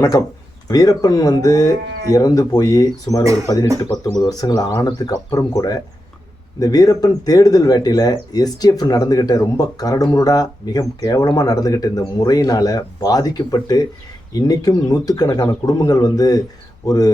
வணக்கம். வீரப்பன் வந்து இறந்து போய் சுமார் ஒரு பதினெட்டு பத்தொன்பது வருஷங்கள் ஆனதுக்கு அப்புறம் கூட இந்த வீரப்பன் தேடுதல் வேட்டையில் எஸ்டிஎஃப் நடந்துக்கிட்ட ரொம்ப கரடுமுரடாக மிக கேவலமாக நடந்துக்கிட்ட இந்த முறையினால் பாதிக்கப்பட்டு இன்றைக்கும் நூற்றுக்கணக்கான குடும்பங்கள் வந்து ஒரு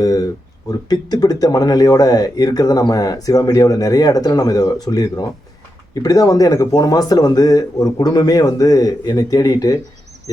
ஒரு பித்து பிடித்த மனநிலையோடு இருக்கிறத நம்ம சிவா மீடியாவில் நிறைய இடத்துல நம்ம இதை சொல்லியிருக்கிறோம். இப்படி தான் வந்து எனக்கு போன மாதத்தில் வந்து ஒரு குடும்பமே வந்து என்னை தேடிட்டு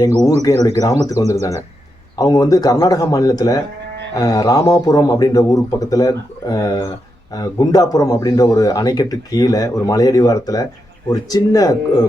எங்கள் ஊருக்கு என்னுடைய கிராமத்துக்கு வந்திருந்தாங்க. அவங்க வந்து கர்நாடகா மாநிலத்தில் ராமாபுரம் அப்படின்ற ஊருக்கு பக்கத்தில் குண்டாபுரம் அப்படின்ற ஒரு அணைக்கட்டு கீழே ஒரு மலையடிவாரத்தில் ஒரு சின்ன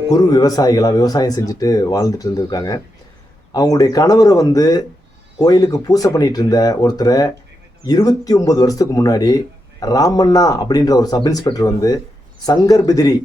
குறு விவசாயிகளாக விவசாயம் செஞ்சுட்டு வாழ்ந்துட்டு இருந்திருக்காங்க. அவங்களுடைய கணவரை வந்து கோயிலுக்கு பூசை பண்ணிட்டு இருந்த ஒருத்தரை இருபத்தி ஒம்பது வருஷத்துக்கு முன்னாடி ராமண்ணா அப்படின்ற ஒரு சப் இன்ஸ்பெக்டர் வந்து சங்கர் பிதிரி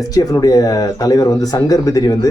எஸ்டிஎஃப்னுடைய தலைவர் வந்து சங்கர் பிதிரி வந்து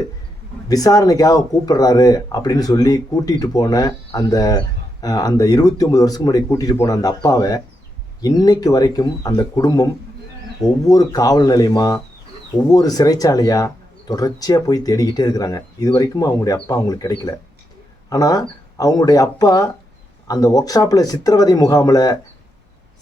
விசாரணைக்காக கூப்பிடுறாரு அப்படின்னு சொல்லி கூட்டிகிட்டு போன அந்த அந்த இருபத்தி ஒம்பது வருஷத்துக்கு முன்னாடி கூட்டிகிட்டு போன அந்த அப்பாவை இன்னைக்கு வரைக்கும் அந்த குடும்பம் ஒவ்வொரு காவல் நிலையமாக ஒவ்வொரு சிறைச்சாலையாக தொடர்ச்சியாக போய் தேடிக்கிட்டே இருக்கிறாங்க. இது வரைக்கும் அவங்களுடைய அப்பா அவங்களுக்கு கிடைக்கல. ஆனால் அவங்களுடைய அப்பா அந்த ஒர்க் ஷாப்பில் சித்திரவதை முகாமில்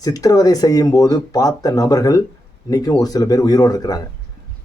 சித்திரவதை செய்யும்போது பார்த்த நபர்கள் இன்றைக்கும் ஒரு சில பேர் உயிரோடு இருக்கிறாங்க.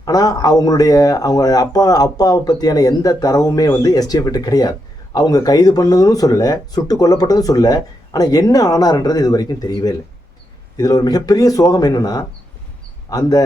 ஆனால் அவங்களுடைய அவங்க அப்பா அப்பாவை பற்றியான எந்த தரவுமே வந்து எஸ்டிஎஃப்ட்டு கிடையாது. அவங்க கைது பண்ணதுன்னு சொல்லலை சுட்டு கொல்லப்பட்டதும் சொல்லலை. ஆனால் என்ன ஆனார்ன்றது இது வரைக்கும் தெரியவே இல்லை. இதில் ஒரு மிகப்பெரிய சோகம் என்னென்னா அந்த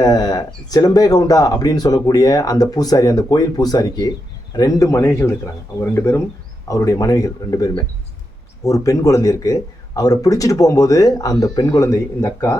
சிலம்பே கவுண்டா அப்படின்னு சொல்லக்கூடிய அந்த பூசாரி அந்த கோயில் பூசாரிக்கு ரெண்டு மனைவிகள் இருக்கிறாங்க. அவங்க ரெண்டு பேரும் அவருடைய மனைவிகள் ரெண்டு பேருமே. ஒரு பெண் குழந்தை இருக்குது அவரை பிடிச்சிட்டு போகும்போது அந்த பெண் குழந்தை இந்த அக்கா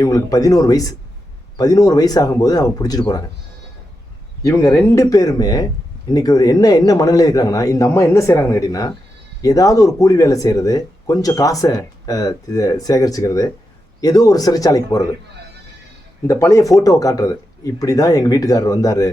இவங்களுக்கு பதினோரு வயசு. பதினோரு வயசு ஆகும்போது அவங்க பிடிச்சிட்டு போகிறாங்க இவங்க ரெண்டு பேருமே இன்னைக்கு ஒரு என்ன என்ன மனநிலை இருக்கிறாங்கன்னா இந்த அம்மா என்ன செய்கிறாங்கன்னு கேட்டிங்கன்னா ஏதாவது ஒரு கூலி வேலை செய்கிறது கொஞ்சம் காசை சேகரிச்சுக்கிறது ஏதோ ஒரு சிறைச்சாலைக்கு போகிறது இந்த பழைய ஃபோட்டோவை காட்டுறது. இப்படி தான் எங்கள் வீட்டுக்காரர் வந்தார்.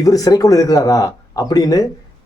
இவர் சிறைக்குள் இருக்கிறாரா? அப்படின்னு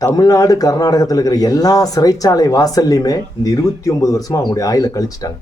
தமிழ்நாடு கர்நாடகத்தில் இருக்கிற எல்லா சிறைச்சாலை வாசல்லையுமே இந்த இருபத்தி ஒன்பது வருஷமாக அவங்களுடைய ஆயில கழிச்சிட்டாங்க.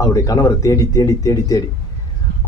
அவருடைய கணவரை தேடி தேடி தேடி தேடி.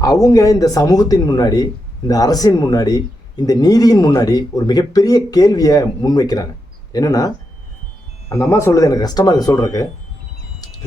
அவங்க இந்த சமூகத்தின் முன்னாடி இந்த அரசின் முன்னாடி இந்த நீதியின் முன்னாடி ஒரு மிகப்பெரிய கேள்வியை முன்வைக்கிறாங்க. என்னென்னா அந்த அம்மா சொல்கிறது எனக்கு கஷ்டமாக இருக்கு சொல்கிறக்கு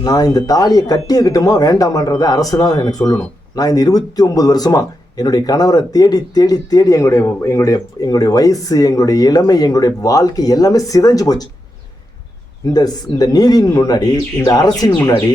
நான் இந்த தாலியை கட்டியிருக்கட்டுமா வேண்டாமான்றதை அரசு தான் எனக்கு சொல்லணும். நான் இந்த இருபத்தி ஒம்பது வருஷமாக என்னுடைய கணவரை தேடி தேடி தேடி எங்களுடைய எங்களுடைய எங்களுடைய வயசு எங்களுடைய இளமை எங்களுடைய வாழ்க்கை எல்லாமே சிதைஞ்சு போச்சு. இந்த இந்த நீதியின் முன்னாடி இந்த அரசின் முன்னாடி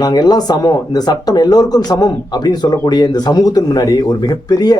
நாங்கள் எல்லாம் சமம். இந்த சட்டம் எல்லோருக்கும் சமம் அப்படின்னு சொல்லக்கூடிய இந்த சமூகத்தின் முன்னாடி ஒரு மிகப்பெரிய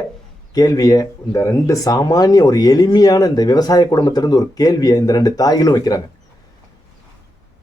கேள்வியை இந்த ரெண்டு சாமானிய ஒரு எளிமையான இந்த விவசாய குடும்பத்திலிருந்து ஒரு கேள்வியை இந்த ரெண்டு தாய்களும் வைக்கிறாங்க.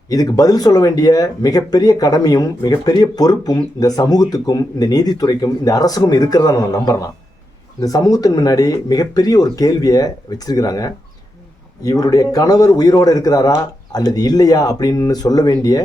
இதுக்கு பதில் சொல்ல வேண்டிய மிகப்பெரிய கடமையும் மிகப்பெரிய பொறுப்பும் இந்த சமூகத்துக்கும் இந்த நீதித்துறைக்கும் இந்த அரசுக்கும் இருக்கிறதா நான் நம்புறேன் இந்த சமூகத்தின் முன்னாடி மிகப்பெரிய ஒரு கேள்வியை வச்சிருக்கிறாங்க. இவருடைய கணவர் உயிரோடு இருக்கிறாரா அல்லது இல்லையா அப்படின்னு சொல்ல வேண்டிய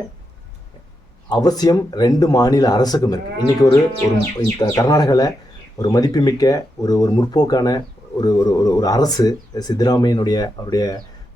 அவசியம் ரெண்டு மாநில அரசுக்கும் இருக்குது இன்றைக்கி ஒரு ஒரு இந்த கர்நாடகாவில் ஒரு மதிப்புமிக்க ஒரு ஒரு முற்போக்கான ஒரு ஒரு ஒரு ஒரு அரசு சித்தராமையனுடைய அவருடைய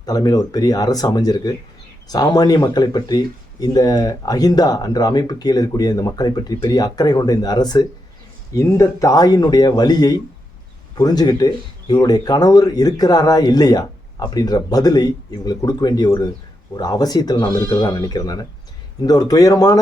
தலைமையில் ஒரு பெரிய அரசு அமைஞ்சிருக்கு. சாமானிய மக்களை பற்றி இந்த அஹிந்தா என்ற அமைப்பு கீழே இருக்கக்கூடிய இந்த மக்களை பற்றி பெரிய அக்கறை கொண்ட இந்த அரசு இந்த தாயினுடைய வழியை புரிஞ்சுக்கிட்டு இவருடைய கணவர் இருக்கிறாரா இல்லையா அப்படின்ற பதிலை இவங்களுக்கு கொடுக்க வேண்டிய ஒரு ஒரு அவசியத்தில் நாம் இருக்கிறதா நினைக்கிறேன் நான். இந்த ஒரு துயரமான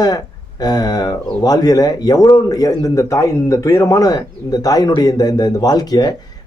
வாழ்வியலை எவ்வளோ இந்த இந்த தாய் இந்த துயரமான இந்த தாயினுடைய இந்த இந்த இந்த வாழ்க்கையை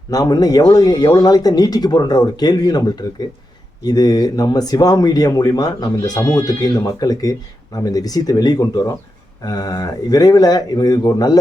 நாம் இன்னும் எவ்வளோ எவ்வளோ நாளைக்கு தான் நீட்டிக்க போகிறோன்ற ஒரு கேள்வியும் நம்மள்ட்ட இருக்குது இது நம்ம சிவா மீடியா மூலிமா நம்ம இந்த சமூகத்துக்கு இந்த மக்களுக்கு நாம் இந்த விஷயத்தை வெளியே கொண்டு வரோம். விரைவில் இவங்களுக்கு ஒரு நல்ல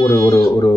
ஒரு ஒரு ஒரு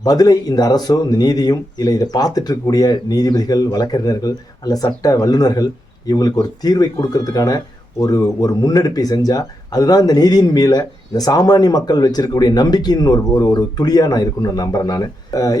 பதிலை இந்த அரசோ இந்த நீதியும் இல்லை இதை பார்த்துட்டு இருக்கக்கூடிய நீதிபதிகள் வழக்கறிஞர்கள் அல்ல சட்ட வல்லுநர்கள் இவங்களுக்கு ஒரு தீர்வை கொடுக்கறதுக்கான ஒரு ஒரு முன்னெடுப்பை செஞ்சால் அதுதான் இந்த நீதியின் மேலே இந்த சாமானிய மக்கள் வச்சிருக்கக்கூடிய நம்பிக்கையின் ஒரு ஒரு ஒரு துளியாக நான் இருக்குன்னு நான் நம்புகிறேன் நான்.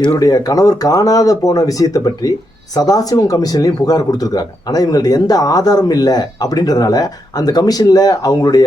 இவருடைய கணவர் காணாத போன விஷயத்தை பற்றி சதாசிவம் கமிஷன்லையும் புகார் கொடுத்துருக்காங்க ஆனால் இவங்கள்ட்ட எந்த ஆதாரம் இல்லை அப்படின்றதுனால அந்த கமிஷனில் அவங்களுடைய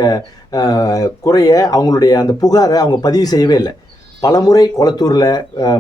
குறைய அவங்களுடைய அந்த புகாரை அவங்க பதிவு செய்யவே இல்லை. பலமுறை கொளத்தூரில்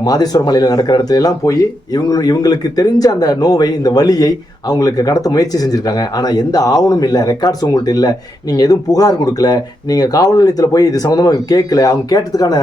மாதேஸ்வர மலையில் நடக்கிற இடத்துல எல்லாம் போய் இவங்க இவங்களுக்கு தெரிஞ்ச அந்த நோவை இந்த வழியை அவங்களுக்கு கடத்த முயற்சி செஞ்சுருக்காங்க. ஆனால் எந்த ஆவணமும் இல்லை ரெக்கார்ட்ஸ் உங்கள்கிட்ட இல்லை நீங்கள் எதுவும் புகார் கொடுக்கல நீங்கள் காவல் நிலையத்தில் போய் இது சம்மந்தமாக கேட்கல அவங்க கேட்டதுக்கான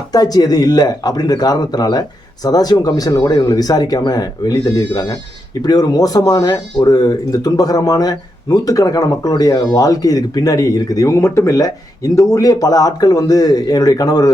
அத்தாட்சி எதுவும் இல்லை அப்படின்ற காரணத்தினால சதாசிவம் கமிஷனில் கூட இவங்களை விசாரிக்காமல் வெளியே தள்ளியிருக்கிறாங்க. இப்படி ஒரு மோசமான ஒரு இந்த துன்பகரமான நூற்றுக்கணக்கான மக்களுடைய வாழ்க்கை இதுக்கு பின்னாடி இருக்குது. இவங்க மட்டும் இல்லை இந்த ஊர்லேயே பல ஆட்கள் வந்து என்னுடைய கணவர்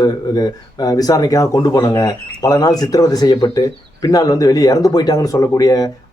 விசாரணைக்காக கொண்டு போனாங்க. பல நாள் சித்திரவதை செய்யப்பட்டு பின்னால் வந்து வெளியே இறந்து போயிட்டாங்கன்னு சொல்லக்கூடிய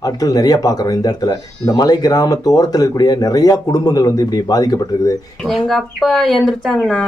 ஆட்கள் நிறைய பார்க்குறோம் இந்த இடத்துல. இந்த மலை கிராமத்தோரத்தில் இருக்கக்கூடிய நிறைய குடும்பங்கள் வந்து இப்படி பாதிக்கப்பட்டிருக்குது. எங்க அப்பா எந்திரிச்சாங்கண்ணா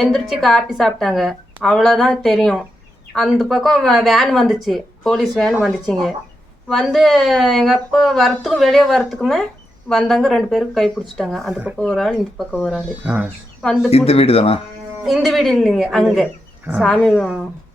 எந்திரிச்சு காப்பி சாப்பிட்டாங்க. அவ்வளோதான் தெரியும். அந்த பக்கம் வேன் வந்துச்சு. போலீஸ் வேன் வந்துச்சுங்க. வந்து எங்க அப்பா வரத்துக்கும் வெளியே வரத்துக்குமே வந்தாங்க ரெண்டு பேரும் கை பிடிச்சிட்டாங்க. அந்த பக்கம் ஒரு ஆள் இந்த பக்கம் ஒரு ஆள். வந்து இந்த வீடு தானா இந்த வீடு இல்லைங்க அங்க. சாமி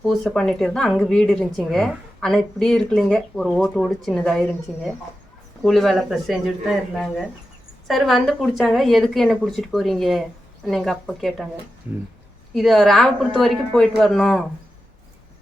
பூஜை பண்ணிட்டு இருந்தா அங்க வீடு இருந்துச்சுங்க. ஆனா இப்படி இருக்கலைங்க ஒரு ஓட்டு ஓடு சின்னதா இருந்துச்சுங்க. கூலி வேலை ப்ரெஸ் செஞ்சுட்டு தான் இருந்தாங்க. சரி வந்து பிடிச்சாங்க. எதுக்கு என்ன பிடிச்சிட்டு போறீங்க? எங்க அப்பா கேட்டாங்க. இது ராமபுரத்து வரைக்கும் போயிட்டு வரணும்.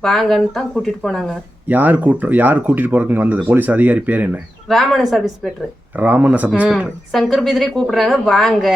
வாங்கன்னு தான் கூட்டிட்டு போனாங்க. யார் கூட்டு யார் கூட்டிட்டு போறதுக்கு வந்தது? போலீஸ் அதிகாரி பேர் என்ன? Ramana sub inspector. Ramanna sub inspector. Shankar Bidari கூப்பிடுறாங்க வாங்க.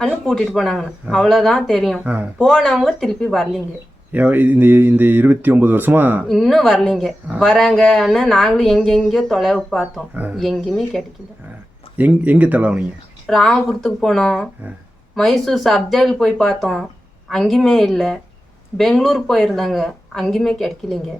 அன்னு கூட்டிட்டு போனாங்க. அவ்வளவுதான் தெரியும். போனவங்க திருப்பி வரலீங்க. இந்த இந்த இருபத்தி ஒன்பது வருஷமா? இன்னும் வரலைங்க. வராங்கன்னு நாங்களும் எங்க எங்கேயோ தொலைவு பார்த்தோம் எங்கேயுமே கிடைக்கல எங் எங்க தள்ளவனீங்க ராமபுரத்துக்கு போனோம். மைசூர் சப்ஜெக்ட் போய் பார்த்தோம். அங்கேயுமே இல்லை. பெங்களூர் போயிருந்தாங்க. அங்கேயுமே கிடைக்கலைங்க.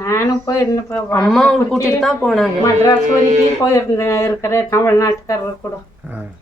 நானும் போயிருந்தேன் அம்மா அவங்க கூட்டிட்டு தான் போனாங்க. மட்ராஸ் வரைக்கும் போயிருந்தேன். இருக்கிற தமிழ்நாட்டுக்காரர் கூட.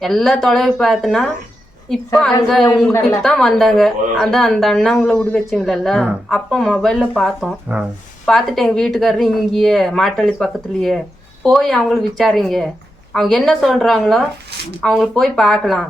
எல்லா தொலைவு பார்த்தனா இப்போ அங்க உங்ககிட்ட தான் வந்தாங்க. அதான் அந்த அண்ணா உங்களை விடு வச்சுங்களா அப்போ மொபைல்ல பார்த்தோம். பார்த்துட்டு எங்க வீட்டுக்காரரு இங்கேயே மாட்டாளி பக்கத்துலயே போய் அவங்களை விசாரிங்க. அவங்க என்ன சொல்றாங்களோ அவங்களை போய் பார்க்கலாம்.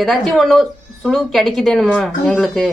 ஏதாச்சும் ஒன்று சுழு கிடைக்குதேனுமோ எங்களுக்கு.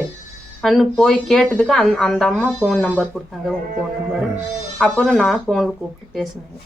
அன்னு போய் கேட்டதுக்கு அந் அந்த அம்மா ஃபோன் நம்பர் கொடுத்தாங்க உங்க ஃபோன் நம்பர் அப்புறம் நான் ஃபோனில் கூப்பிட்டு பேசினேங்க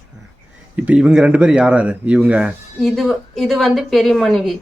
இப்போ இவங்க ரெண்டு பேரும் யாராரு இவங்க? இது இது வந்து பெரிய மனைவி.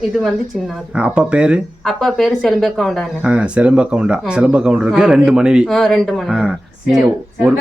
இது வந்து சின்னது அப்பா பேரு? அப்பா பேரு செல்பே கவுண்டான்னு ஆ, சிலம்ப கவுண்டா சிலம்ப கவுண்டருக்கு ரெண்டு மனைவி. ரெண்டு மனைவி. நீங்க ஒரு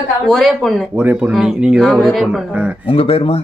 பொண்ணு. ஒரே பொண்ணு. நீங்க தான் ஒரே பொண்ணு. உங்க பேருமா?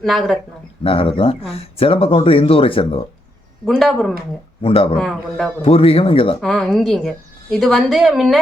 நாகரத்னம் நகரத்தான் சிலம்ப கவுண்டர் எந்த ஊரை சேர்ந்தவர்? குண்டாபுரம் குண்டாபுரம். பூர்வீகம் இங்கே தான் இங்கீங்க இது வந்து முன்ன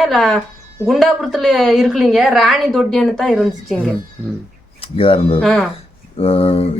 குண்டாபுரத்துல இருக்கலிங்க ராணி தொட்டின்னு தான் இருந்துச்சுங்க இங்கே. தான் இருந்தது.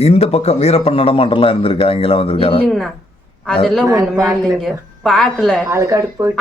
இந்த பக்கம் வீரப்பன் நடமாட்டம்லாம் இருந்திருக்கா? இங்கெல்லாம் வந்திருக்காரா? இல்லைங்கண்ணா. அதெல்லாம் ஒண்ணுமே இல்லைங்க. பார்க்கல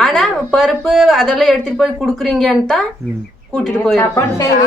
ஆனா பருப்பு அதெல்லாம் எடுத்துட்டு போய் குடுக்குறீங்கன்னு தான் கூட்டிட்டு போய்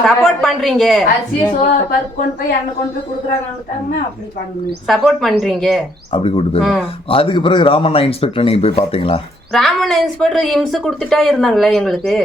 சப்போர்ட் பண்றீங்க. அரிசி சோ பருப்பு கொண்டு போய் எண்ணெய் கொண்டு போய் கொடுக்குறாங்கன்னு அப்படி பண்ணுங்க சப்போர்ட் பண்றீங்க. அப்படி போய் அதுக்கு பிறகு ராமண்ணா இன்ஸ்பெக்டர் நீங்க போய் பார்த்தீங்களா? ராமன் இன்ஸ்பெக்டர் இம்சு கொடுத்துட்டா இருந்தாங்களே எங்களுக்கு.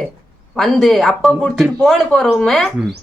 வந்து அப்பா கொடுத்துட்டு போன போறவங்க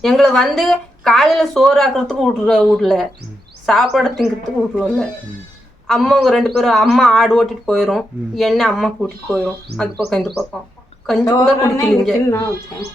எங்களை வந்து காலையில சோறு ஆக்குறதுக்கு விட்ற விடல. சாப்பாடு திங்கிறதுக்கு விட்றல அம்மாங்க ரெண்டு பேரும் அம்மா ஆடு ஓட்டிட்டு போயிரும். என்ன அம்மா கூட்டிட்டு போயிரும். அது பக்கம் இந்த பக்கம். கஞ்சி கூட குடிக்கலீங்க.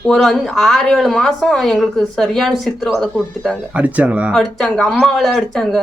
ஒரு அஞ்சு ஆறு ஏழு மாசம் எங்களுக்கு சரியான சித்திரவதை கொடுத்துட்டாங்க. அடிச்சாங்களா? அடிச்சாங்க. அம்மாவால அடிச்சாங்க.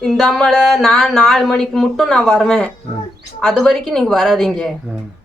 இந்த அம்மால நான் நாலு மணிக்கு மட்டும் நான் வருவேன். அது வரைக்கும் நீங்க வராதீங்க.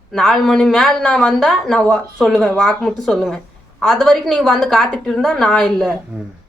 நாலு மணி மேல நான் வந்தா நான் வா- சொல்லுவேன். வாக்கு மட்டும் சொல்லுவேன். அது வரைக்கும் நீங்க வந்து காத்துட்டு இருந்தா நான் இல்ல.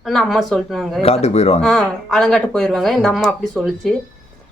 ஆனா அம்மா சொல்லிட்டாங்க. காட்டுக்கு போயிடுவாங்க ஆ அலங்காட்டு போயிடுவாங்க இந்த அம்மா அப்படி சொல்லுச்சு.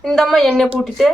இந்த அம்மா என்னை கூட்டிட்டு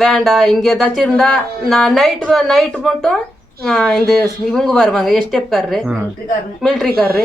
வேண்டாம் இங்க ஏதாச்சும் இருந்தா நான் நைட்டு நைட்டு மட்டும் இந்த இவங்க வருவாங்க எஸ்டேப்காரரு மிலிட்ரிக்காரரு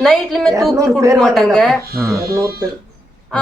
நைட்லயுமே தூக்கம் கொடுக்க மாட்டாங்க. ஆ,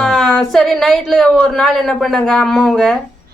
சரி நைட்ல ஒரு நாள் என்ன பண்ணாங்க அம்மாவுங்க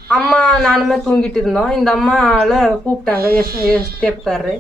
அம்மா நானுமே தூங்கிட்டு இருந்தோம். இந்த அம்மால கூப்பிட்டாங்க எஸ் எஸ்டேப்காரரு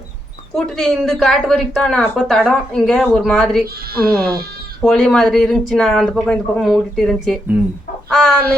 கூட்டிட்டு இந்த காட்டு வரைக்கும் தான் நான் அப்போ தடம் இங்க ஒரு மாதிரி பொலி மாதிரி இருந்துச்சு நான் அந்த பக்கம் இந்த பக்கம் மூடிட்டு இருந்துச்சு.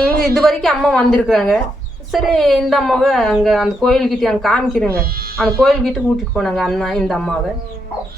இங்க இது வரைக்கும் அம்மா வந்திருக்கிறாங்க. சரி இந்த அம்மாவை அங்க அந்த கோயில்கிட்ட அங்க காமிக்கிறேங்க. அந்த கோயில்கிட்ட கூட்டிட்டு போனாங்க அண்ணா இந்த அம்மாவை.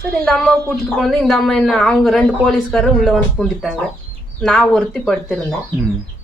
சரி இந்த அம்மாவை கூட்டிட்டு போனது இந்த அம்மா என்ன அவங்க ரெண்டு போலீஸ்காரர் உள்ள வந்து பூந்துட்டாங்க நான் ஒருத்தி படுத்திருந்தேன்.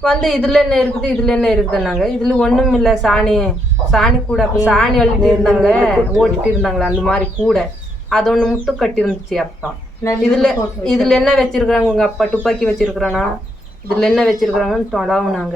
வந்து இதுல என்ன இருக்குது இதுல என்ன இருக்குதுன்னாங்க. இதுல ஒண்ணும் இல்ல சாணி சாணி கூட அப்ப சாணி அள்ளிட்டு இருந்தாங்க ஓட்டிட்டு இருந்தாங்களே அந்த மாதிரி கூட. அது ஒண்ணு மட்டும் கட்டி இருந்துச்சு அப்பா. இதுல இதுல என்ன வச்சிருக்காங்க உங்க அப்பா துப்பாக்கி வச்சிருக்கிறானா? இதுல என்ன வச்சிருக்கிறாங்கன்னு தொடாவுனாங்க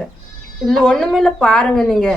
இதுல ஒண்ணுமே இல்ல பாருங்க நீங்க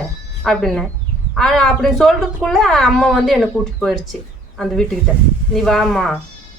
அப்படின்னேன் ஆனா அப்படி சொல்றதுக்குள்ள அம்மா வந்து என்னை கூட்டிட்டு போயிடுச்சு அந்த வீட்டுக்கிட்ட. நீ வாம்மா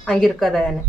அங்க இருக்காதன்னு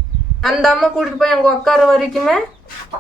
அந்த அம்மா கூட்டிட்டு போய் அங்க உட்கார வரைக்குமே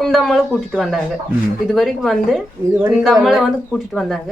இந்த அம்மாவை கூட்டிட்டு வந்தாங்க. இது வரைக்கும் வந்து இந்த அம்மாவை வந்து கூட்டிட்டு வந்தாங்க.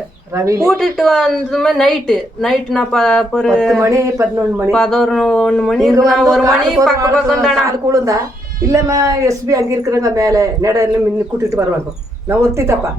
கூட்டிட்டு வந்ததுமே நைட்டு நைட்டு நான் ஒரு மணி பதினொன்று மணி. பதினொன்று மணி ஒரு மணி பக்கம் பக்கம் தானே? அது குளிர்ந்தா? இல்லைம்மா எஸ்பி அங்கே இருக்கிறவங்க மேலே நடையில முன்ன கூட்டிட்டு வருவாங்க. நான் ஒருத்தி தப்பா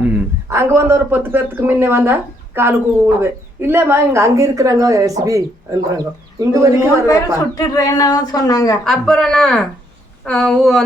அங்கே வந்து ஒரு பத்து பேர்த்துக்கு முன்ன வந்தா காலுக்கு விழுவேன் இல்லைம்மா இங்கே அங்கே இருக்கிறாங்க எஸ்பி என்றாங்க இங்கே வரைக்கும் சுட்டுடுறேன்னு சொன்னாங்க. அப்புறம்னா ஆஹ் ஓ-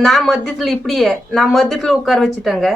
நான் மத்தியத்தில் இப்படியே நான் மத்தியத்தில் உட்கார வச்சுட்டாங்க.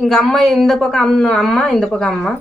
இங்கே அம்மா இந்த பக்கம் அம்மா அம்மா இந்த பக்கம் அம்மா.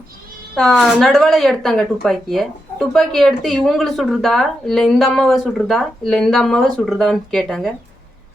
நடுவால எடுத்தாங்க துப்பாக்கியை. துப்பாக்கி எடுத்து இவங்களை சுடுறதா இல்லை இந்த அம்மாவை சுடுறதா இல்லை இந்த அம்மாவை சுடுறதான்னு கேட்டாங்க.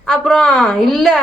அப்புறம் இல்லை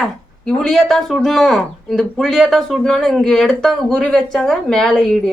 இவளையே தான் சுடணும். இந்த புள்ளியே தான் சுடணும்னு இங்கே எடுத்தாங்க குறி வச்சாங்க மேலே ஈடி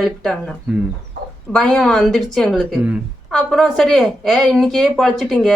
எழுப்பிட்டாங்கண்ணா பயம் வந்துடுச்சு எங்களுக்கு. அப்புறம் சரி ஏ இன்னைக்கே பொழைச்சிட்டீங்க.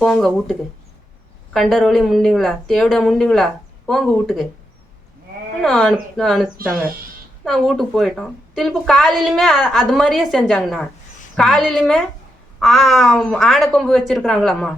போங்க வீட்டுக்கு. கண்டரோலி முண்டிங்களா? தேவிட முண்டிங்களா? போங்க வீட்டுக்கு. நான் அனுப் நான் அனுப்பிச்சிட்டாங்க. நாங்கள் வீட்டுக்கு போயிட்டோம். திருப்பி காலையிலுமே அது மாதிரியே செஞ்சாங்கண்ணா காலையிலுமே ஆ ஆனை கொம்பு வச்சிருக்கிறாங்களாம்மா.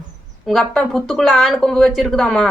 உங்கள் அப்பா புத்துக்குள்ளே ஆனை கொம்பு வச்சிருக்குதாம்மா.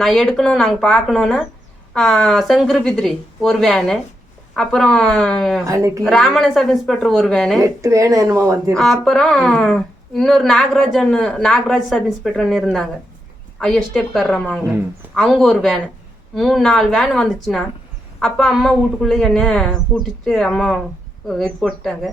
நான் எடுக்கணும் நாங்கள் பார்க்கணுன்னு சங்கரு பித்ரி ஒரு வேனு. அப்புறம் ராமண சப் இன்ஸ்பெக்டர் ஒரு வேனு. எட்டு வேணும் என்னமோ வந்து அப்புறம் இன்னொரு நாகராஜன் நாகராஜ் சப் இன்ஸ்பெக்டர்னு இருந்தாங்க. ஐயோ ஸ்டெப் கர்றாம அவங்க. அவங்க ஒரு வேனு மூணு நாலு வேன் வந்துச்சுன்னா அப்பா அம்மா வீட்டுக்குள்ளே என்ன பூட்டிட்டு அம்மா இது போட்டுட்டாங்க.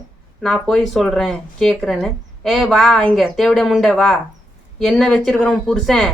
நான் போய் சொல்கிறேன் கேட்குறேன்னு ஏ வா இங்கே தேவிட முண்டை வா. என்ன வச்சிருக்கிறோம் உன் புருஷன்?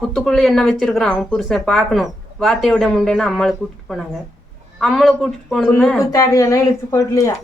புத்துக்குள்ளே என்ன வச்சிருக்கிறான் அவன் புருஷன்? பார்க்கணும். வா தேவிட முண்டைன்னு அம்மாளை கூட்டிட்டு போனாங்க. அம்மாளை கூட்டிட்டு குத்தாடியெல்லாம் இழுத்து போடலையா?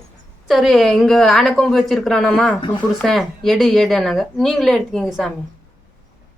சரி இங்க ஆனைக்கொம்பு வச்சிருக்கிறானாமா உன் புருஷன். எடு எடுனாங்க நீங்களே எடுத்துக்கிங்க சாமி.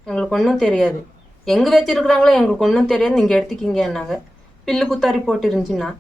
எங்களுக்கு ஒன்றும் தெரியாது. எங்க வச்சிருக்கிறாங்களோ எங்களுக்கு ஒன்றும் தெரியாது. நீங்க எடுத்துக்கிங்கன்னாங்க. பில்லு குத்தாரி போட்டு இருந்துச்சுன்னா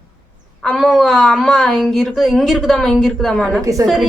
அம்மா அம்மா இங்க இருக்கு இங்க இருக்குதாம்மா இங்க இருக்குதாம்மா சரி.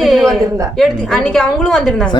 எடுத்து அன்னைக்கு அவங்களும் வந்திருந்தாங்க.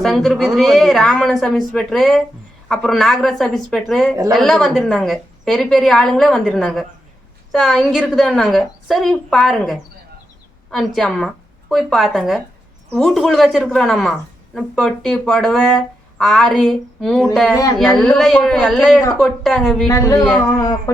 சங்கர் பிதிரி. ராமண சப் இன்ஸ்பெக்டர் அப்புறம் நாகராஜ் சப் இன்ஸ்பெக்டர் எல்லாம் வந்திருந்தாங்க. பெரிய பெரிய ஆளுங்களே வந்திருந்தாங்க. ச- இங்க இருக்குதான்னாங்க. சரி பாருங்க. அனுப்பிச்சு அம்மா போய் பார்த்தாங்க. வீட்டுக்குள்ள வச்சிருக்கிறானம்மா. பொட்டி புடவை ஆரி மூட்டை எல்லாம் எல்லாம் எடுத்து கொட்டாங்க வீட்டுலயே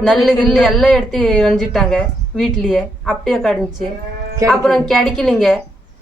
நெல்லு கில்லு எல்லாம் எடுத்து எரிஞ்சிட்டாங்க வீட்லயே. அப்படியே கடிஞ்சி அப்புறம் கிடைக்கலைங்க.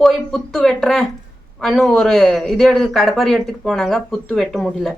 போய் புத்து வெட்டுறேன். இன்னும் ஒரு இது எடுத்து கடப்பாரி எடுத்துட்டு போனாங்க. புத்து வெட்ட முடியல.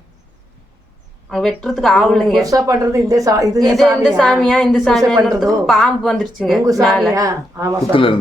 அங்க வெட்டுறதுக்கு ஆகலைங்க பண்றது இந்த இது இந்த சாமியா? இந்த சாமியா பண்றதோ? பாம்பு வந்துருச்சுங்க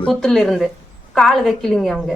புத்துல இருந்து. கால் வைக்கலிங்க அவங்க.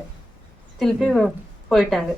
திருப்பி போயிட்டாங்க.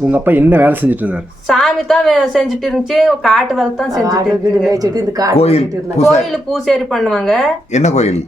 உங்க அப்பா என்ன வேலை செஞ்சுட்டு இருந்தாரு சாமி தான் வே- செஞ்சுட்டு இருந்துச்சு. காட்டு வேலை தான் செஞ்சுட்டு ஆடு வீடு இருந்துச்சு மேய்ச்சிட்டு இந்த காடு கோயில் இருந்தாங்க பூசை கோயில் பூசேரி பண்ணுவாங்க. என்ன கோயில்?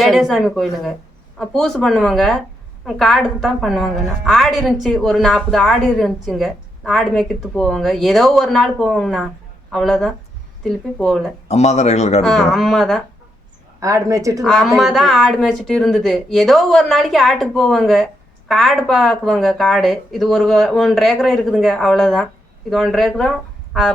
ஜடேசாமி. கோயிலுங்க. பூசை பண்ணுவாங்க. காடு தான் பண்ணுவாங்க. ஆடு இருந்துச்சு. ஒரு நாற்பது ஆடு இருந்துச்சுங்க. ஆடு மேய்க்கிறதுக்கு போவாங்க. ஏதோ ஒரு நாள் போவாங்கண்ணா. அவ்வளோதான் திருப்பி போகல. அம்மா தான் ரெகுலர் ஆ, கார்டு அம்மா தான். ஆடு மேய்ச்சிட்டு அம்மா தான் ஆடு மேய்ச்சிட்டு இருந்தது. ஏதோ ஒரு நாளைக்கு ஆட்டுக்கு போவாங்க. காடு பார்க்குவாங்க காடு. இது ஒரு ஒன்றரை ஏக்கரம் இருக்குதுங்க அவ்வளோதான் இது ஒன்றரை ஏக்கரம்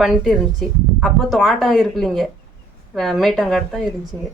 பண்ணிட்டு இருந்துச்சு. அப்போ தோட்டம் இருக்குல்லைங்க. மேட்டங்காடு தான் இருந்துச்சுங்க.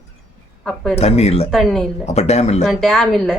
அப்போ தண்ணி இல்ல. தண்ணி இல்லை. அப்ப டேம் இல்ல. டேம் இல்லை.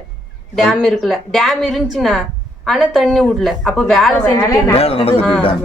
டேம் இருக்குல்ல. டேம் இருந்துச்சுன்னா ஆனால் தண்ணி விடல அப்போ வேலை செஞ்சுட்டு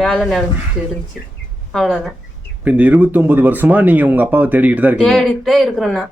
வேலை நடந்துட்டு இருந்துச்சு. அவ்வளோதான் இப்போ இந்த இருபத்தொன்பது வருஷமா நீங்க உங்க அப்பாவை தேடிக்கிட்டு தான் இருக்கீங்க? தேடிட்டே இருக்கிறேன்னா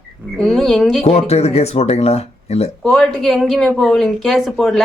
இன்னும் எங்கேயும் கோர்ட் எது கேஸ் போட்டீங்களா? இல்ல. கோர்ட்டுக்கு எங்கேயுமே போகலைங்க கேஸ் போடல.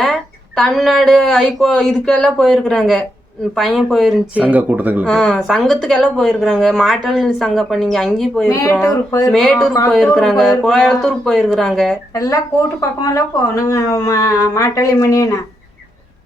தமிழ்நாடு ஹைகோ இதுக்கெல்லாம் போயிருக்கிறாங்க. பையன் போயிருந்துச்சு. சங்க கூட்டத்துக்கு சங்கத்துக்கு எல்லாம் போயிருக்கிறாங்க. மாட்டல் சங்கம் பண்ணீங்க அங்கேயும் போயிருக்கிறோம். மேட்டூருக்கு போயிருக்கிறாங்க. கோயம்புத்தூருக்கு போயிருக்கிறாங்க. எல்லாம் கூட்டு பக்கமெல்லாம் போகணுங்க மா- மாட்டாளி மணியண்ணா.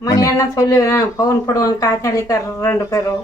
மணியண்ணா சொல்லி ஃபோன் போடுவாங்க. காத்தாளிக்காரர் ரெண்டு பேரும்.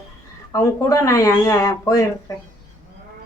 அவங்க கூட நான் எங்க போயிருக்கேன் மாட்டல் எதுவும் எதுவும் இல்லை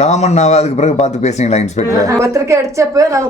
ராமன் நான் அதுக்கு பிறகு பார்த்து பேசுங்களா இன்ஸ்பெக்டர் பத்திரிக்கை அடிச்சப்ப நான்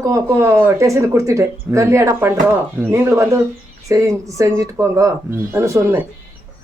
ஸ்டேஷனுக்கு கொடுத்துட்டேன். கல்யாணம் பண்றோம்? நீங்களும் வந்து செஞ்சு செஞ்சுட்டு போங்க சொன்னேன்.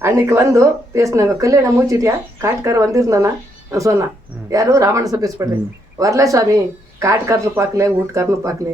அன்னைக்கு வந்து பேசினாங்க கல்யாணம் முடிச்சிட்டியா காட்டுக்காரர் வந்திருந்தானா? நான் சொன்னேன். யாரும் ராமண சபேஸ் பண்ணேன் வரல சுவாமி காட்டுக்காரர் பார்க்கல வீட்டுக்காரனும் பார்க்கல.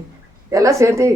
எல்லாம் சேர்ந்து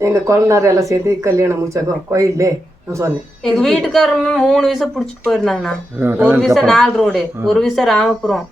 எங்க குழந்தைனார் எல்லாம் சேர்ந்து கல்யாணம் முடிச்சாங்க கோயில்லே. நான் சொன்னேன். எங்க வீட்டுக்காரமே மூணு விசை புடிச்சிட்டு போயிருந்தாங்கண்ணா. ஒரு விசை நாலு ரோடு ஒரு விசை ராமபுரம்.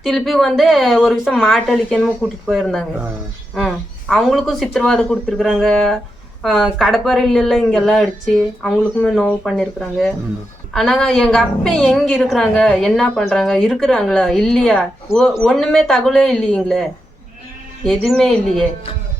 திருப்பி வந்து ஒரு விசை மாட்டளிக்கணுமோ கூட்டிட்டு போயிருந்தாங்க. ம். அவங்களுக்கும் சித்திரவாதம் கொடுத்துருக்குறாங்க. கடப்பாறையில எல்லாம் இங்கெல்லாம் அடிச்சு அவங்களுக்குமே நோவு பண்ணிருக்கிறாங்க. ஆனா எங்க அப்பா எங்க இருக்கிறாங்க? என்ன பண்றாங்க? இருக்கிறாங்களா? இல்லையா? ஒண்ணுமே தகவலே இல்லைங்களே. எதுவுமே இல்லையே.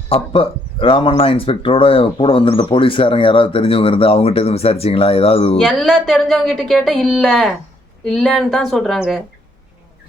அப்ப ராமண்ணா இன்ஸ்பெக்டரோட கூட வந்திருந்த போலீஸ்காரங்க யாராவது தெரிஞ்சவங்க இருந்தா அவங்ககிட்ட எதுவும் விசாரிச்சீங்களா? ஏதாவது எல்லாம் தெரிஞ்சவங்க கிட்ட கேட்டா இல்ல. இல்லைன்னு தான் சொல்றாங்க.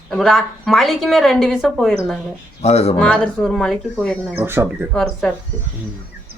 ரா- மலைக்குமே ரெண்டு விஷம் போயிருந்தாங்க. மாதர்சூர் மலைக்கு. போயிருந்தாங்க. ஒர்க் ஷாப்புக்கு வருஷத்துக்கு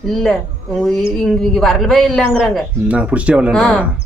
இல்ல. உங்க இங்க இங்க வரவே இல்லைங்கிறாங்க.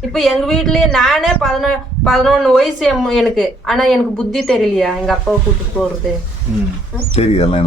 இப்ப எங்க வீட்லயே நானே பதினொ பதினொன்னு வயசு எனக்கு. ஆனா எனக்கு புத்தி தெரியலையா? எங்க அப்பாவை கூட்டிட்டு போறது.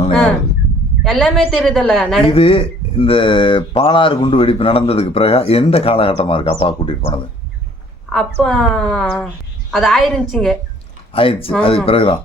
என்ன எல்லாமே தெரியுதல்ல இது இந்த பாலாறு குண்டு வெடிப்பு நடந்ததுக்கு பிறகு எந்த காலகட்டமா இருக்கு அப்பா கூட்டிட்டு போனது? அப்ப அது ஆயிருந்துச்சுங்க. ஆயிடுச்சு அதுக்கு பிறகுதான்.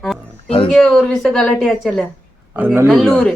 இங்க ஒரு விஷயம் கலாட்டி ஆச்சுல்ல இங்க நல்லூர்.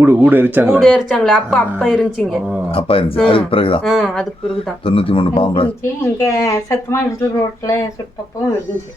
ஊடு ஊடு எரிச்சாங்க கூடு எரிச்சாங்களே. அப்ப அப்ப இருந்துச்சுங்க. அப்பா இருந்துச்சு. அதுக்கு பிறகுதான். அதுக்கு பிறகுதான். தொண்ணூத்தி மூணு பாம்பு இருந்துச்சு. இங்கே சத்தமாக ரோட்டில் சுட்டப்பவும் இருந்துச்சு.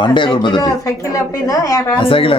அண்டைய குடும்பத்தை சைக்கிள் அப்படி தான் யாராவது சைக்கிள்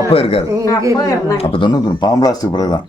அப்பா இருக்காரு அப்போ தொண்ணூத்தி மூணு பாம்பலாஸ்டுக்கு பிறகுதான்.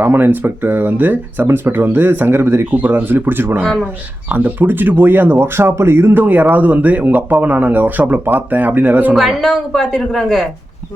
ராமன் இன்ஸ்பெக்டர் வந்து சப் இன்ஸ்பெக்டர் வந்து சங்கரபிதரி கூப்பிடுறான்னு சொல்லி பிடிச்சிட்டு போனாங்க. அந்த பிடிச்சிட்டு போய் அந்த ஒர்க் ஷாப்பில் இருந்தவங்க யாராவது வந்து உங்க அப்பாவை நான் அங்கே ஒர்க் ஷாப்பில் பார்த்தேன் அப்படின்னு யாராவது உங்க சொன்னாங்க அண்ணவங்க பாத்திருக்கிறாங்க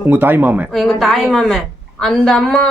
உங்க தாய் மாமன். எங்க தாய் மாமன். அந்த அம்மா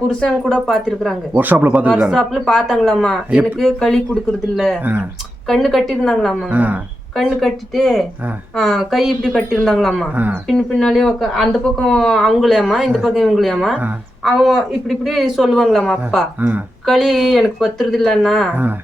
புருஷன் கூட பாத்திருக்கிறாங்க ஒர்க் ஷாப்பில் பார்த்துருக்காங்க வாட்ஸ்அப்ல பாத்தாங்களாமா எனக்கு களி குடுக்கறது இல்ல கண்ணு கட்டியிருந்தாங்களாமா கண்ணு கட்டிட்டு கை இப்படி கட்டியிருந்தாங்களாமா பின் பின்னாலே உக்கா- அந்த பக்கம் அவங்களையாமா இந்த பக்கம் இவங்களையாமா அவன் இப்படி இப்படி சொல்லுவாங்களாமா அப்பா. களி எனக்கு பத்துறது இல்லன்னா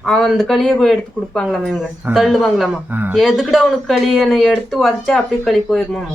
அவன் அந்த களியை போய் எடுத்து கொடுப்பாங்களாமா இவங்க. தள்ளுவாங்களாமா எதுக்குடா உனக்கு களி என்னை எடுத்து உதச்சா அப்படியே களி போயிருமாமா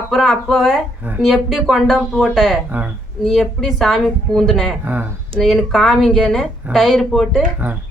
அப்புறம் அப்பவே நீ எப்படி கொண்டாம் போட்ட? நீ எப்படி சாமிக்கு பூந்துன? எனக்கு காமிங்கன்னு டயர் போட்டு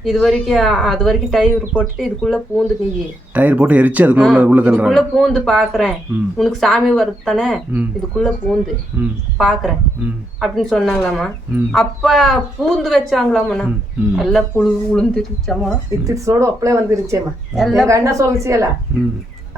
இது வரைக்கும் அது வரைக்கும் டயர் போட்டுட்டு இதுக்குள்ள பூந்து நீ. டயர் போட்டு எரிச்சு அதுக்குள்ள பூந்து பாக்குறேன். உனக்கு சாமி வருது தானே இதுக்குள்ள பூந்து பாக்குறேன். அப்படின்னு சொன்னாங்களாமா அப்ப பூந்து வச்சாங்களாமா எல்லாம் புழு உளுந்துருச்சாமா இத்திசோடு அப்பளே வந்துருச்சேம்மா. எங்க அண்ணா சொல்லிச்சியல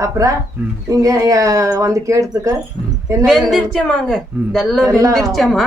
அப்புறம் நீங்க வந்து கேட்டதுக்கு வெந்திருச்சமாங்க இதெல்லாம் வெந்திருச்சமா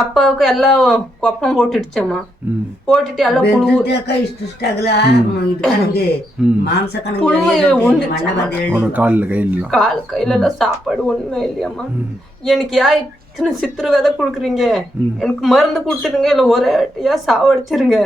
அப்பாவுக்கு எல்லாம் கொப்பம் போட்டுடுச்சம்மா. போட்டுட்டு எல்லாம் புழு கால் கையில எல்லாம் சாப்பாடு ஒண்ணுமே இல்லையாம்மா. எனக்கு ஏன் இத்தனை சித்திர விதை குடுக்குறீங்க? எனக்கு மருந்து கொடுத்துருங்க இல்ல ஒரே ஏன் சாவடிச்சிருங்க.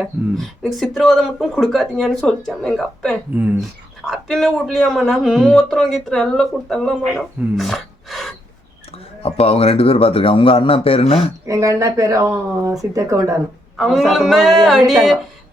எனக்கு சித்திரவதை மட்டும் குடுக்காதீங்கன்னு சொல்லிச்சாம எங்க அப்பன் விடலையாம்மா நான் மூத்திரம் கீத்திரம் எல்லாம் கொடுத்தாங்களாம்மா நான் ம். அப்ப அவங்க ரெண்டு பேரும் பார்த்திருக்காங்க. உங்க அண்ணா பேர் என்ன? எங்க அண்ணா பேர் அவன் சித்தக்க உண்டானு அவங்களுமே அடி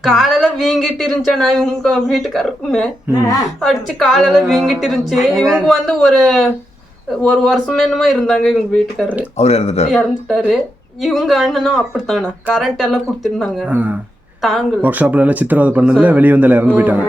காலெல்லாம் வீங்கிட்டு இருந்துச்சா நான் இவங்க வீட்டுக்காரருக்குமே? அடிச்சு காலெல்லாம் வீங்கிட்டு இருந்துச்சு. இவங்க வந்து ஒரு ஒரு வருஷம் என்னமோ இருந்தாங்க இவங்க வீட்டுக்காரரு. அவர் இறந்துட்டாரு. இறந்துட்டாரு. இவங்க அண்ணனும் அப்படித்தானா? கரண்ட் எல்லாம் கொடுத்துருந்தாங்க. தாங்கல. ஒர்க் ஷாப்பில் எல்லாம் சித்திரவதை பண்ணதுல வெளியே வந்து இறந்து போயிட்டாங்க.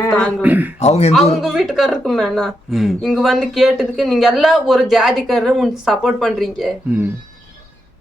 அவங்க அவங்க வீட்டுக்காரருக்கு மேனா இங்க வந்து கேட்டதுக்கு நீங்க எல்லாம் ஒரு ஜாதிக்காரர் உனக்கு சப்போர்ட் பண்றீங்க.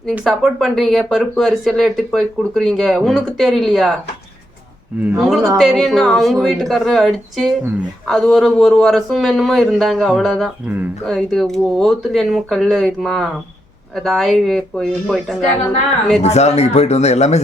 நீங்க சப்போர்ட் பண்றீங்க பருப்பு அரிசி எல்லாம் எடுத்துட்டு போய் குடுக்குறீங்க. உனக்கு தெரியலையா? உங்களுக்கு தெரியும்னா அவங்க வீட்டுக்காரர் அடிச்சு அது ஒரு ஒரு வருஷம் என்னமோ இருந்தாங்க அவ்வளவுதான். இது ஓ- ஓத்துல என்னமோ கல்லு இதுமா? போய் போயிட்டாங்க. விசாரணைக்கு போயிட்டு வந்து எல்லாமே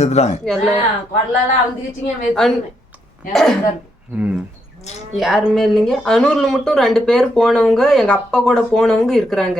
யாருமே இல்லைங்க. அனூர்ல மட்டும் ரெண்டு பேர் போனவங்க எங்க அப்பா கூட போனவங்க இருக்கிறாங்க.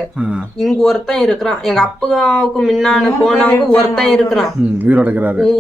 இங்க ஒருத்தன் இருக்கிறான். எங்க அப்பாவுக்கு முன்னான போனவங்க ஒருத்தன் இருக்கிறான். உயிரோட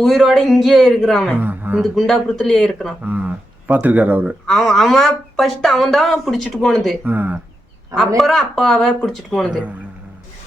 உயிரோட இங்கேயே இருக்கிறான் இந்த குண்டாபுரத்துலயே இருக்கிறான். பாத்துருக்காரு அவரு. அவன் ஃபர்ஸ்ட் அவன் தான் பிடிச்சிட்டு போனது. அப்புறம் அப்பாவை பிடிச்சிட்டு போனது.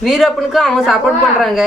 வீரப்பனுக்கு அவன் சப்போர்ட் பண்றாங்க.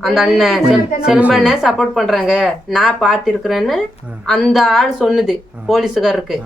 அந்த அண்ணன் செல்- செல்வண்ணன் சப்போர்ட் பண்றாங்க. நான் பார்த்திருக்கிறேன்னு அந்த ஆள் சொன்னது போலீஸுக்காரருக்கு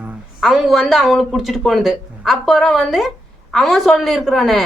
அவங்க வந்து அவங்களுக்கு பிடிச்சிட்டு போனது. அப்புறம் வந்து அவன் சொல்லி இருக்கிறானே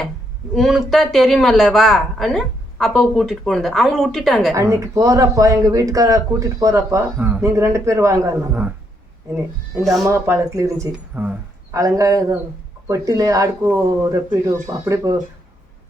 உனக்கு தான் தெரியுமல்ல வா அன்னு அப்பாவை கூட்டிட்டு போனது. அவங்கள விட்டுட்டாங்க. அன்னைக்கு போறப்ப எங்க வீட்டுக்கார கூட்டிட்டு போறப்ப நீங்க ரெண்டு பேரும் வாங்க இந்த அம்மா பாலத்துல இருந்துச்சு. அலங்க பொட்டில ஆடுக்கு ரெப்பிடு அப்படி போ-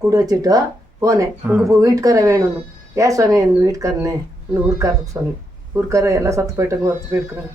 கூட வச்சுட்டு போனேன். உங்க போ- வீட்டுக்கார வேணும்னு. ஏன் சொன்னேன் இந்த வீட்டுக்காரனே? இந்த ஊருக்காரருக்கு சொன்னேன். ஊருக்கார எல்லாம் சத்து போயிட்டாங்க ஒருத்தர் போயிருக்கிறாங்க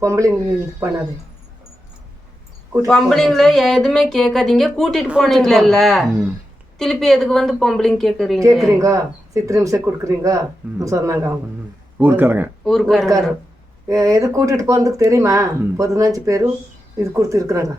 பொம்பளைங்க இது பண்ணாது. பொம்பளைங்கள எதுவுமே கேட்காதீங்க. கூட்டிட்டு போனீங்களே திருப்பி எதுக்கு வந்து பொம்பளைங்க கேக்குறீங்க கேக்குறீங்க சித்திரை நிமிஷம் கொடுக்குறீங்க சொன்னாங்க அவங்க. ஊருக்காரங்க. ஊருக்காரங்க. எது கூட்டிட்டு போறதுக்கு தெரியுமா? பதினஞ்சு பேரும் இது கொடுத்துருக்குறாங்க.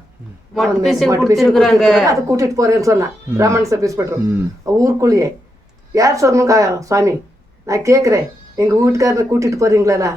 மொட்டை அது கூட்டிட்டு போறேன்னு சொன்னேன் ரமன் பண்றோம் ம். ஊருக்குள்ளேயே. யார் சொன்னங்க சுவாமி? நான் கேட்குறேன் எங்கள் வீட்டுக்காரனை கூட்டிட்டு போறீங்களா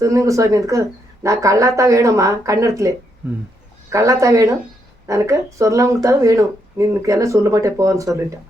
சொன்னீங்க சொன்னதுக்கு நான் கல்லாத்தான் வேணுமா கன்னடத்துல ம். கள்ளத்தான் வேணும். எனக்கு சொல்லவங்க தான் வேணும் நின்னுக்கெல்லாம் சொல்ல மாட்டேன் போன்னு சொல்லிட்டேன்.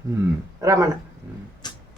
ரமணன்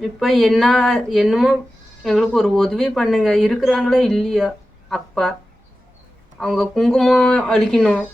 இப்போ என்ன என்னமோ எங்களுக்கு ஒரு உதவி பண்ணுங்க. இருக்கிறாங்களா இல்லையா அப்பா? அவங்க குங்குமம் அழிக்கணும்.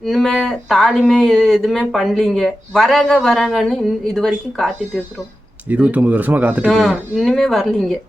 இனிமே தாலிமே எது- எதுவுமே பண்ணலீங்க. வராங்க வராங்கன்னு இன்- இது வரைக்கும் காத்துட்டு இருக்கிறோம். இருபத்தொம்பது வருஷமாக காத்துட்டு. இனிமே வரலீங்க.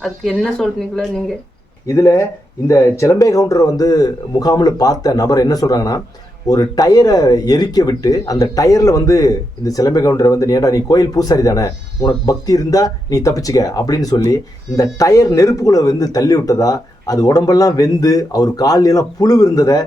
அதுக்கு என்ன சொல்றீங்களா நீங்க. இதுல இந்த சிலம்பே கவுண்டரை வந்து முகாமில் பார்த்த நபர் என்ன சொல்றாங்கன்னா ஒரு டயரை எரிக்க விட்டு அந்த டயரில் வந்து இந்த சிலம்பை கவுண்டரை வந்து நீடா நீ கோயில் பூசாரி தானே? உனக்கு பக்தி இருந்தால் நீ தப்பிச்சுக்க அப்படின்னு சொல்லி இந்த டயர் நெருப்புக்குள்ள வந்து தள்ளி விட்டதா அது உடம்பெல்லாம் வெந்து அவர் கால்ல புழு இருந்ததை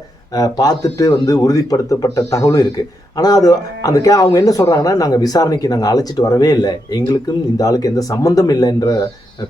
பார்த்துட்டு வந்து உறுதிப்படுத்தப்பட்ட தகவலும் இருக்குது ஆனால் அது அந்த கே அவங்க என்ன சொல்கிறாங்கன்னா நாங்கள் விசாரணைக்கு நாங்கள் அழைச்சிட்டு வரவே இல்லை. எங்களுக்கும் இந்த ஆளுக்கு எந்த சம்மந்தம் இல்லைன்ற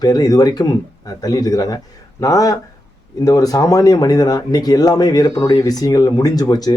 பேரில் இது வரைக்கும் தள்ளிட்டு இருக்கிறாங்க. நான் இந்த ஒரு சாமானிய மனிதனா இன்னைக்கு எல்லாமே வீரப்பனுடைய விஷயங்கள் முடிஞ்சு போச்சு.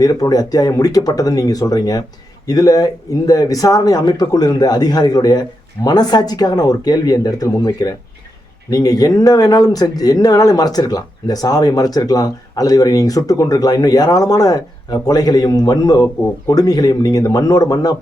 வீரப்பனுடைய அத்தியாயம் முடிக்கப்பட்டதுன்னு நீங்க சொல்றீங்க. இதுல இந்த விசாரணை அமைப்புக்குள் இருந்த அதிகாரிகளுடைய மனசாட்சிக்காக நான் ஒரு கேள்வி இந்த இடத்துல முன்வைக்கிறேன். நீங்க என்ன வேணாலும் செஞ்சு என்ன வேணாலும் மறைச்சிருக்கலாம். இந்த சாவை மறைச்சிருக்கலாம் அல்லது இவரை நீங்க சுட்டு கொண்டிருக்கலாம் இன்னும் ஏராளமான கொலைகளையும் வன்ம கொடுமைகளையும் நீங்க இந்த மண்ணோட மண்ணா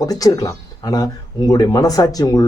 புதைச்சிருக்கலாம். ஆனால் உங்களுடைய மனசாட்சி உங்கள்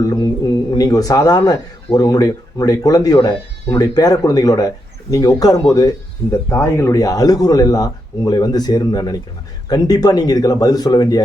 நீங்கள் ஒரு சாதாரண ஒரு உன்னுடைய உன்னுடைய குழந்தையோட உன்னுடைய பேர குழந்தைகளோட நீங்கள் உட்காரும்போது இந்த தாய்களுடைய அழுகுறல் எல்லாம் உங்களை வந்து சேரும்னு நான் நினைக்கிறேன். கண்டிப்பாக நீங்கள் இதுக்கெல்லாம் பதில் சொல்ல வேண்டிய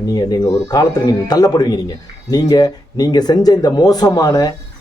நீங்கள் நீங்கள் ஒரு காலத்தில் நீங்கள் தள்ளப்படுவீங்க நீங்கள் நீங்கள் நீங்கள் செஞ்ச இந்த மோசமான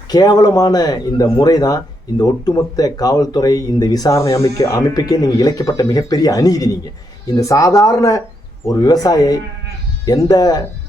கேவலமான இந்த முறை தான் இந்த ஒட்டுமொத்த காவல்துறை இந்த விசாரணை அமைக்க அமைப்புக்கே நீங்கள் இழைக்கப்பட்ட மிகப்பெரிய அநீதி நீங்கள் இந்த சாதாரண ஒரு விவசாயி எந்த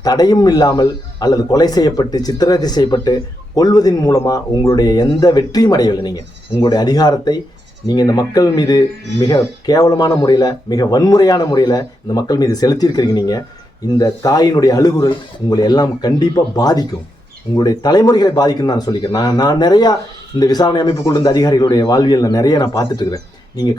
தடையும் இல்லாமல் அல்லது கொலை செய்யப்பட்டு சித்திரவதை செய்யப்பட்டு கொள்வதன் மூலமாக உங்களுடைய எந்த வெற்றியும் அடையவில்லை நீங்கள் உங்களுடைய அதிகாரத்தை நீங்கள் இந்த மக்கள் மீது மிக கேவலமான முறையில் மிக வன்முறையான முறையில் இந்த மக்கள் மீது செலுத்தியிருக்கிறீங்க நீங்கள் இந்த தாயினுடைய அழுகுரல் உங்களை எல்லாம் கண்டிப்பாக பாதிக்கும். உங்களுடைய தலைமுறைகளை பாதிக்கும்னு நான் சொல்லிக்கிறேன். நான் நான் நிறையா இந்த விசாரணை அமைப்புக்குள்ள இருந்த அதிகாரிகளுடைய வாழ்வியல் நான் நிறைய நான் பார்த்துட்டு இருக்கிறேன். நீங்கள்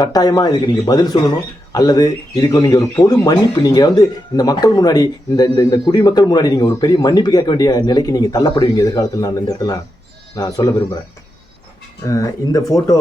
கட்டாயமாக இதுக்கு நீங்கள் பதில் சொல்லணும். அல்லது இதுக்கு நீங்கள் ஒரு பொது மன்னிப்பு. நீங்கள் வந்து இந்த மக்கள் முன்னாடி இந்த இந்த இந்த குடிமக்கள் முன்னாடி நீங்கள் ஒரு பெரிய மன்னிப்பு கேட்க வேண்டிய நிலைக்கு நீங்கள் தள்ளப்படுவீங்க எதிர்காலத்தில் நான் இந்த இடத்துல நான் சொல்ல விரும்புகிறேன் இந்த ஃபோட்டோ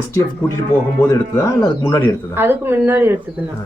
எஸ்டிஎஃப் கூட்டிகிட்டு போகும்போது எடுத்ததா? இல்லை அதுக்கு முன்னாடி எடுத்ததா? அதுக்கு முன்னாடி எடுத்ததுண்ணா.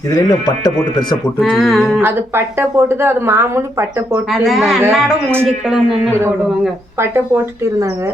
இதில் என்ன பட்டை போட்டு பெருசாக போட்டு வச்சிருக்கீங்க? அது பட்டை போட்டுதான் அது மாமூலி பட்டை போட்டு மூஞ்சி கிளம்புன்னு போடுவாங்க? பட்டை போட்டுட்டு இருந்தாங்க.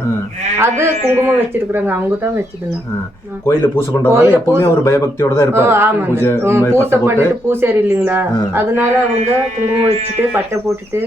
அது குங்குமம் வச்சிருக்கிறாங்க அவங்க தான் வச்சிருந்தாங்க. ஆ. கோயில்ல பூசை பண்றதுனால கோயில்ல எப்பவுமே அவர் பயபக்தியோட தான் ஆமாங்க. பூஜை பூசை பண்ணிட்டு பூசாரி இல்லைங்களா அதனால அவங்க குங்குமம் வச்சுட்டு பட்டை போட்டுட்டு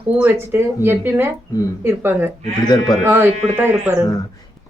பூ வச்சுட்டு எப்பயுமே ம். இருப்பாங்க. இப்படிதான் இருப்பாரு. ஆ, இப்படித்தான் இருப்பாரு.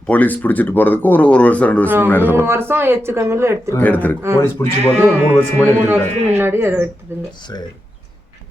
போலீஸ் பிடிச்சிட்டு போறதுக்கு ஒரு ஒரு வருஷம் ரெண்டு வருஷம் முன்னாடி மூணு வருஷம் எச்சு கம்மியில எடுத்துருக்காங்க. எடுத்திருக்கு போலீஸ் பிடிச்சி போறது மூணு வருஷம் முன்னாடி மூணு எடுத்திருக்காரு. வருஷத்துக்கு முன்னாடி அதை எடுத்ததுங்க சரி.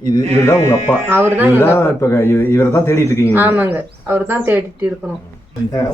இது இதுதான் உங்க அப்பா. அவர்தான் எங்க இதுதான் இப்ப இவரை தான் தேடிட்டு இருக்கீங்க. ஆமாங்க. அவர் தான் தேடிட்டு இருக்கணும்.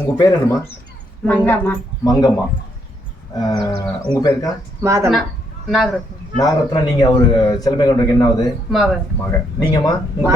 உங்க பேர் என்னம்மா? மங்கம்மா. மங்கம்மா. உங்க பேருக்கா? மாதம் நாகரத்னம். நாகரத்னா நீங்க அவரு செலமை கொண்டருக்கு என்ன ஆகுது மாவன். மக நீங்கம்மா உங்க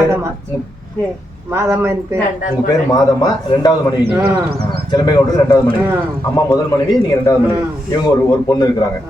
பேரு. உங்க- பேர்? உங்க பேர் மாதம்மா ரெண்டாவது மனைவி நீங்க. செலமை கொண்டது ரெண்டாவது மனைவி. அம்மா முதல் மனைவி நீங்க ரெண்டாவது மனைவி. இவங்க ஒரு ஒரு பொண்ணு இருக்கிறாங்க.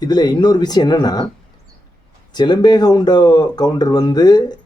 இதுல இன்னொரு விஷயம் என்னன்னா சிலம்பே கவுண்ட கவுண்டர் வந்து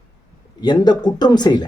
எந்த குற்றம் செய்யல.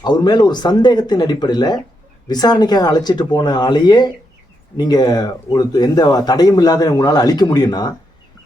அவர் மேல ஒரு சந்தேகத்தின் அடிப்படையில் விசாரணைக்காக அழைச்சிட்டு போன ஆளையே நீங்க ஒரு எந்த தடையும் இல்லாத உங்களால் அழிக்க முடியும்னா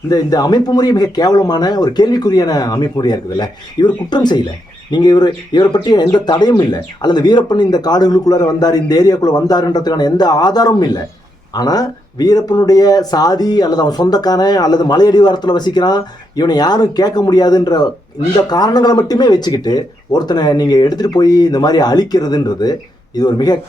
இந்த இந்த அமைப்பு முறையே மிக கேவலமான ஒரு கேள்விக்குரியான அமைப்பு முறையா இருக்குதுல்ல. இவர் குற்றம் செய்யல. நீங்கள் இவர் இவரை பற்றி எந்த தடையும் இல்லை. அல்லது வீரப்பன் இந்த காடுகளுக்குள்ளார வந்தார் இந்த ஏரியாக்குள்ளே வந்தாருன்றதுக்கான எந்த ஆதாரமும் இல்லை. ஆனால் வீரப்பனுடைய சாதி அல்லது அவன் சொந்தக்காரன் அல்லது மலையடிவாரத்தில் வசிக்கிறான் இவனை யாரும் கேட்க முடியாதுன்ற இந்த காரணங்களை மட்டுமே வச்சுக்கிட்டு ஒருத்தனை நீங்கள் எடுத்துகிட்டு போய் இந்த மாதிரி அழிக்கிறதுன்றது இது ஒரு மிக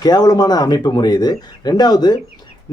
கேவலமான அமைப்பு முறை இது. ரெண்டாவது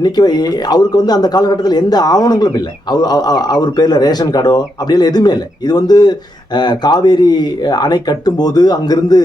இன்றைக்கி அவருக்கு வந்து அந்த காலகட்டத்தில் எந்த ஆவணங்களும் இல்லை. அவர் அவ- அவர் பேரில் ரேஷன் கார்டோ அப்படியெல்லாம் எதுவுமே இல்லை. இது வந்து காவேரி அணை கட்டும்போது அங்கிருந்து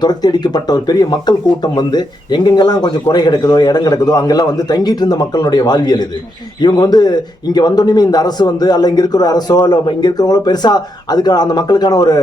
துரத்தி அடிக்கப்பட்ட ஒரு பெரிய மக்கள் கூட்டம் வந்து எங்கெங்கெல்லாம் கொஞ்சம் குறை கிடக்குதோ இடம் கிடக்குதோ அங்கெல்லாம் வந்து தங்கிட்டு இருந்த மக்களுடைய வாழ்வியல் இது. இவங்க வந்து இங்கே வந்தோடனே இந்த அரசு வந்து அல்ல இங்கே இருக்கிற அரசோ இல்லை இங்கே இருக்கிறவங்களோ பெருசாக அதுக்கான அந்த மக்களுக்கான ஒரு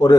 ஒரு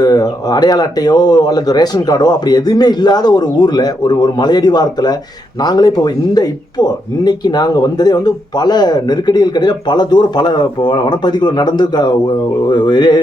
அடையாள அட்டையோ அல்லது ரேஷன் கார்டோ அப்படி எதுவுமே இல்லாத ஒரு ஊரில் ஒரு ஒரு மலையடி வாரத்தில் நாங்களே இப்போ இந்த இப்போ இன்னைக்கு நாங்கள் வந்ததே வந்து பல நெருக்கடிகள் கிடையாது பல தூரம் பல இப்போ வனப்பகுதிக்குள்ள நடந்து க-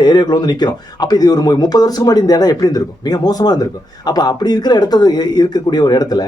ஏரியாக்குள்ள வந்து நிற்கிறோம் அப்போ இது ஒரு முப்பது வருஷத்துக்கு முன்னாடி இந்த இடம் எப்படி இருந்திருக்கும்? மிக மோசமாக இருந்திருக்கும். அப்போ அப்படி இருக்கிற இடத்துல இருக்கக்கூடிய ஒரு இடத்துல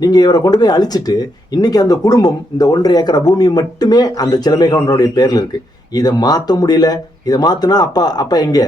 நீங்கள் இவரை கொண்டு போய் அழிச்சிட்டு இன்றைக்கி அந்த குடும்பம் இந்த ஒன்றரை ஏக்கரை பூமி மட்டுமே அந்த சிலமை பேரில் இருக்குது இதை மாற்ற முடியல. இதை மாற்றினா அப்பா அப்பா எங்கே?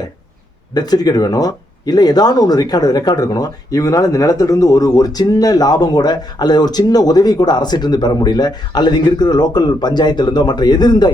டெத் சர்டிஃபிகேட் வேணும். இல்லை ஏதாவது ஒன்று ரெக்கார்டு ரெக்கார்டு இருக்கணும். இவங்களால இந்த நிலத்திலிருந்து ஒரு ஒரு சின்ன லாபம் கூட அல்லது ஒரு சின்ன உதவி கூட அரசிட்டிருந்து பெற முடியல அல்லது இங்கே இருக்கிற லோக்கல் பஞ்சாயத்துலேருந்தோ மற்ற எது இருந்த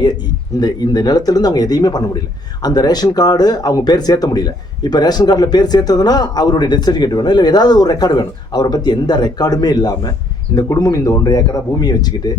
இந்த இந்த நிலத்திலேருந்து அவங்க எதையுமே பண்ண முடியல. அந்த ரேஷன் கார்டு அவங்க பேர் சேர்த்த முடியல. இப்போ ரேஷன் கார்டில் பேர் சேர்த்ததுன்னா அவருடைய டெத் சர்டிஃபிகேட் வேணும். இல்லை ஏதாவது ஒரு ரெக்கார்டு வேணும். அவரை பற்றி எந்த ரெக்கார்டுமே இல்லாமல் இந்த குடும்பம் இந்த ஒன்றரை ஏக்கரா பூமியை வச்சுக்கிட்டு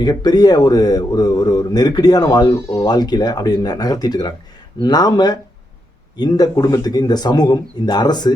மிகப்பெரிய ஒரு ஒரு ஒரு ஒரு நெருக்கடியான வாழ் வாழ்க்கையில் அப்படி நகர்த்திட்டு இருக்கிறாங்க. நாம் இந்த குடும்பத்துக்கு இந்த சமூகம் இந்த அரசு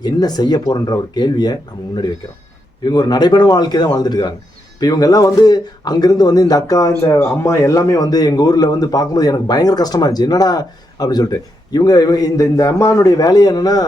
என்ன செய்ய போகிறன்ற ஒரு கேள்வியை நம்ம முன்னாடி வைக்கிறோம். இவங்க ஒரு நடைபெற வாழ்க்கை தான் வாழ்ந்துட்டு இருக்காங்க. இப்போ இவங்கெல்லாம் வந்து அங்கேருந்து வந்து இந்த அக்கா இந்த அம்மா எல்லாமே வந்து எங்கள் ஊரில் வந்து பார்க்கும்போது எனக்கு பயங்கர கஷ்டமா இருந்துச்சு. என்னடா அப்படின்னு சொல்லிட்டு. இவங்க இவங்க இந்த இந்த அம்மானுடைய வேலையை என்னென்னா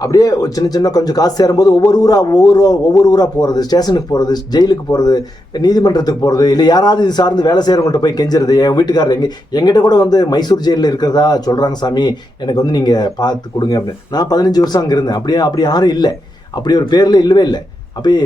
அப்படியே ஒரு சின்ன சின்ன கொஞ்சம் காசு சேரும்போது ஒவ்வொரு ஊராக ஒவ்வொரு ஒவ்வொரு ஊராக போகிறது ஸ்டேஷனுக்கு போகிறது ஜெயிலுக்கு போகிறது நீதிமன்றத்துக்கு போகிறது இல்லை யாராவது இது சார்ந்து வேலை செய்கிறவங்கள்ட்ட போய் கெஞ்சுறது என் வீட்டுக்காரர் எங்கே எங்கிட்ட கூட வந்து மைசூர் ஜெயிலில் இருக்கிறதா சொல்கிறாங்க சாமி எனக்கு வந்து நீங்கள் பார்த்து கொடுங்க அப்படின்னு. நான் பதினஞ்சு வருஷம் அங்கே இருந்தேன். அப்படியே அப்படி யாரும் இல்லை. அப்படி ஒரு பேரில் இல்லவே இல்லை. அப்படியே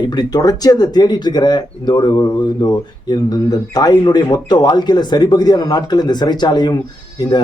இப்படி தொடர்ச்சி அதை தேடிட்டு இருக்கிற இந்த ஒரு ஒரு- இந்த இந்த- இந்த தாயினுடைய மொத்த வாழ்க்கையில் சரிபகுதியான நாட்கள் இந்த சிறைச்சாலையும் இந்த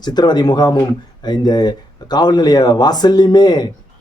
சித்திரவதை முகாமும் இந்த காவல் நிலைய வாசல்லையுமே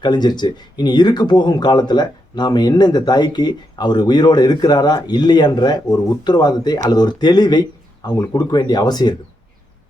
கழிஞ்சிருச்சு. இனி இருக்கு போகும் காலத்தில் நாம் என்ன இந்த தாய்க்கு அவர் உயிரோடு இருக்கிறாரா இல்லையான்ற ஒரு உத்தரவாதத்தை அல்லது ஒரு தெளிவை அவங்களுக்கு கொடுக்க வேண்டிய அவசியம் இருக்குது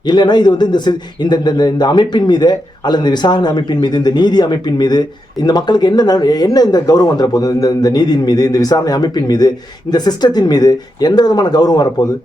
இல்லைன்னா இது வந்து இந்த சி- இந்த இந்த இந்த- அமைப்பின் மீது அல்லது இந்த விசாரணை அமைப்பின் மீது இந்த நீதி அமைப்பின் மீது இந்த மக்களுக்கு என்ன ந- என்ன இந்த கௌரவம் வந்துட போகுது? இந்த இந்த நீதியின் மீது இந்த விசாரணை அமைப்பின் மீது இந்த சிஸ்டத்தின் மீது எந்த விதமான கௌரவம் வரப்போகுது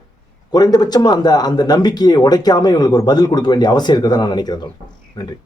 குறைந்தபட்சமாக அந்த அந்த நம்பிக்கையை உடைக்காமல் இவங்களுக்கு ஒரு பதில் கொடுக்க வேண்டிய அவசியம் இருக்குதான் நான் நினைக்கிறேன் நன்றி.